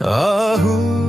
Ahu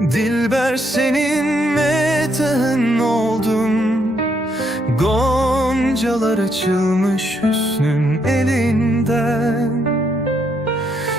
Dilber senin metahın oldum. Goncalar açılmış hüsnün elinden.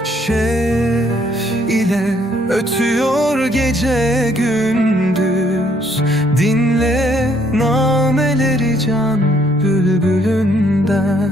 Şef ile ötüyor gece gündüz. Dinle nameleri can bülbülünden.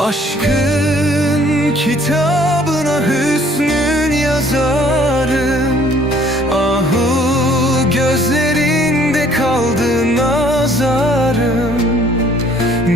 Aşkın kitabına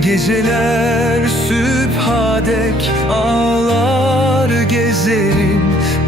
Geceler sübhadek ağlar gezerim.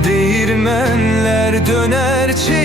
Değirmenler döner çeşmim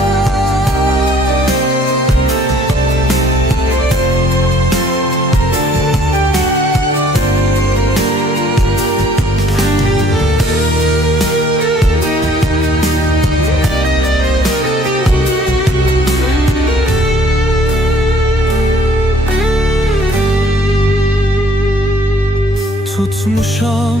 Tutmuşam.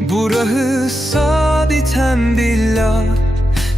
Burahı sabiten billah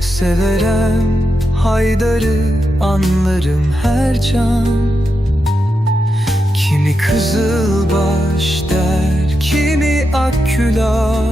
Severem Haydar'ı anlarım her can. Kimi kızılbaş der Kimi akkülah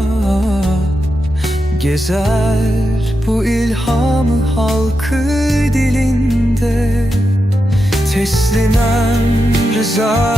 Gezer bu ilhamı halkı dilinde. Teslimem rızaya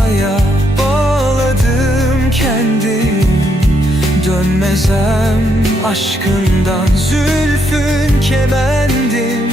Dönmezem aşkından zülfün kemendim.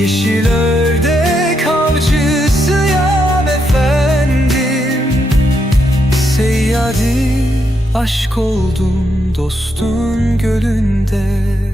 Yeşil ördek avcısıyam efendim. Seyyadi aşk oldum dostun gölünde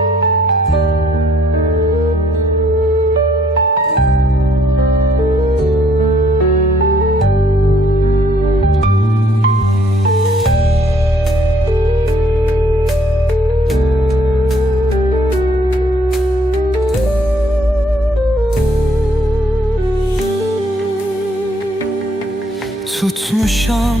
Tutmuşam.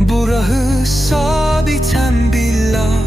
Burahı sabiten billah.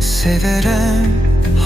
Severem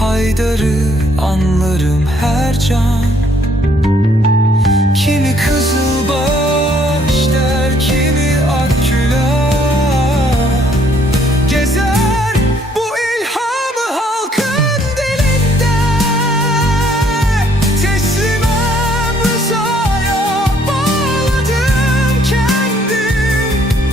Haydar'ı anlarım her can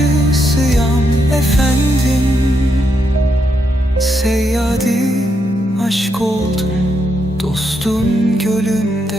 avcısıyam efendim. Seyyadi aşk oldum dostum gölünde